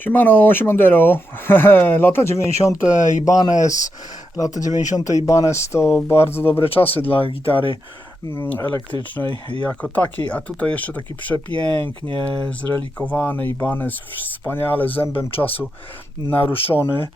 Siemano, siemandero. Lata 90. Ibanez. Lata 90. Ibanez to bardzo dobre czasy dla gitary mm, elektrycznej jako takiej, a tutaj jeszcze taki przepięknie zrelikowany Ibanez, wspaniale zębem czasu naruszony.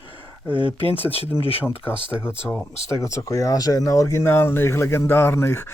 Y, 570 z tego, co, z tego co kojarzę, na oryginalnych, legendarnych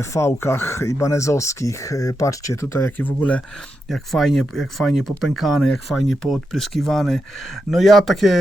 y, fałkach ibanezowskich. Y, Patrzcie tutaj jakie w ogóle, jak fajnie, jak fajnie popękany, jak fajnie poodpryskiwany. No ja takie,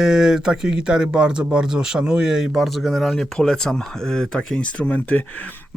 takie gitary bardzo, bardzo szanuję i bardzo generalnie polecam y, takie instrumenty,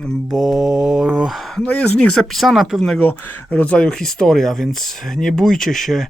bo no jest w nich zapisana pewnego rodzaju historia, więc nie bójcie się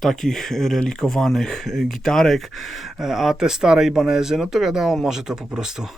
takich relikowanych y, gitarek, E, a te stare Ibanezy, no to wiadomo, może to po prostu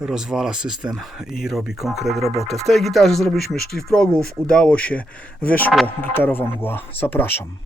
rozwala system i robi konkret robotę. W tej gitarze zrobiliśmy szlif progów, udało się, wyszło, gitarowa mgła. Zapraszam.